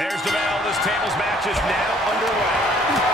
There's the bell. This table's match is now underway.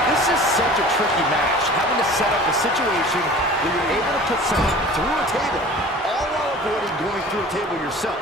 This is such a tricky match, having to set up a situation where you're able to put someone through a table, all while avoiding going through a table yourself.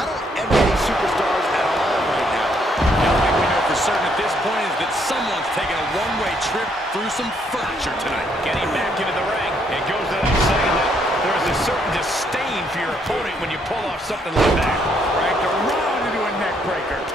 I don't envy these superstars at all right now. The only thing we know for certain at this point is that someone's taking a one-way trip through some furniture tonight. Getting back into the ring. It goes without saying that there is a certain disdain for your opponent when you pull off something like that. Right around into a neck breaker.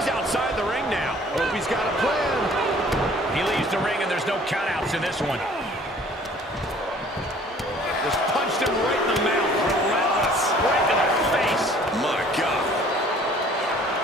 He's outside the ring now. Hope he's got a plan. He leaves the ring, and there's no countouts in this one. Just punched him right in the mouth. Relentless. Right to the face. My God.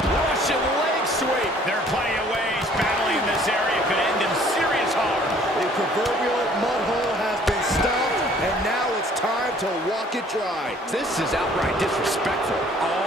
Russian leg sweep. There are plenty of ways battling in this area could end in serious harm. The proverbial mud hole has been stuffed, and now it's time to walk it dry. This is outright disrespectful. All's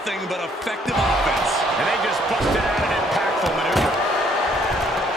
nothing but effective offense. And they just busted out an impactful maneuver.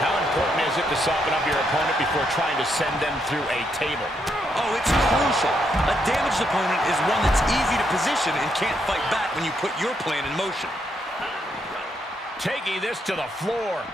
How important is it to soften up your opponent before trying to send them through a table? Oh, it's crucial. A damaged opponent is one that's easy to position and can't fight back when you put your plan in motion. Taking this to the floor.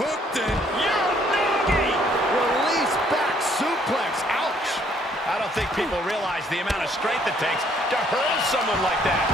Hooked it. Uranage! Release back suplex. Ouch. I don't think people realize the amount of strength it takes to hurl someone like that.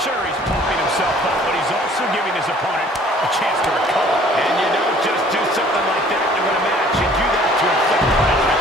Sure, he's pumping himself up, but he's also giving his opponent a chance to recover. And you don't just do something like that to win a match. You do that to inflict punishment.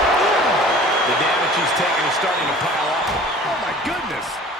The damage he's taken is starting to pile up. Oh, my goodness.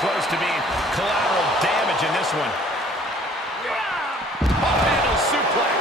Close to being collateral damage in this one. Off-handle suplex.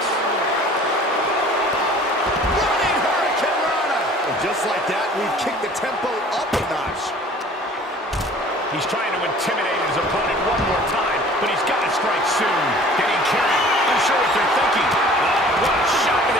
Running Hurricanrana. And just like that, we've kicked the tempo up a notch. He's trying to intimidate his opponent one more time, but he's got to strike soon. Getting carried. Unsure what they're thinking. Oh, what a shot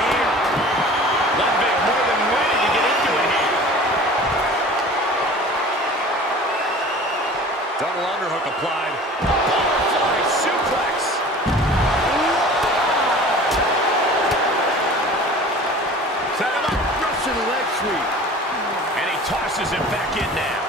tosses him back in now.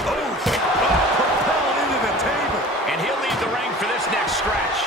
Oh, propelled into the table. And he'll leave the ring for this next stretch.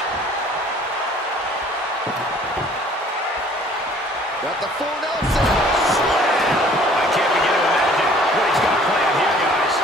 Got the full Nelson. I can't begin to imagine what he's got planned here, guys.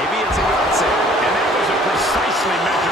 Maybe it's a Yahtzee. And that was a precisely measured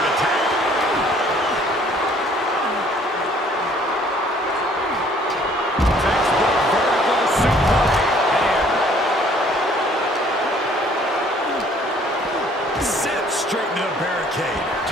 barricade.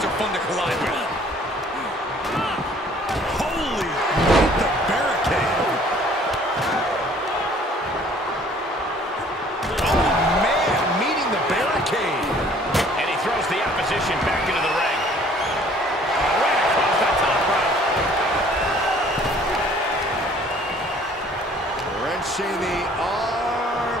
Wrenching the arm.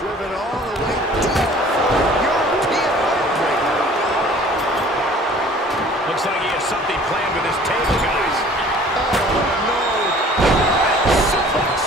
Driven all the way down European heartbreaker. Looks like he has something planned with his table, guys. Oh, no. Suplex.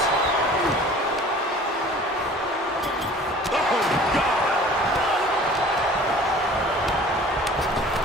Oh, God.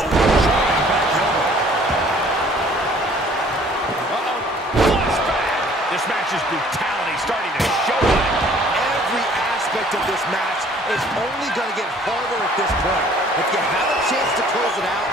Oh, giant back elbow. Uh-oh. Flashback. This match's brutality starting to show on it. Every aspect of this match is only going to get harder at this point. If you have a chance to close it out,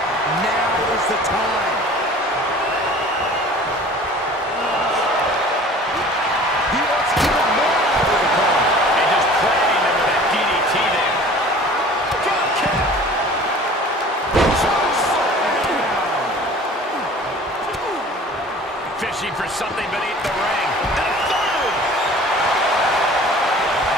now is the time.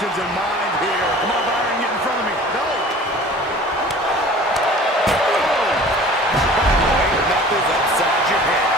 Intentions in mind here. Come on, Byron, get in front of me. No. Knuckles upside your head.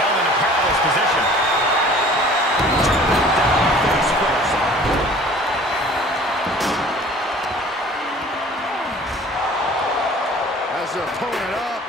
Held in a perilous position. Has their opponent up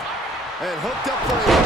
and hooked up for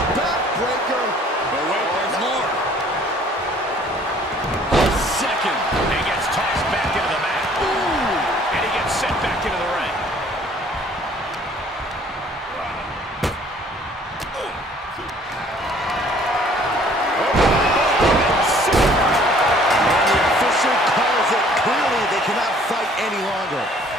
longer.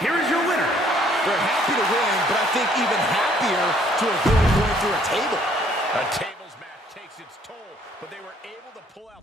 Here is your winner. They're happy to win, but I think even happier to avoid going through a table. A tables match takes its toll, but they were able to pull out.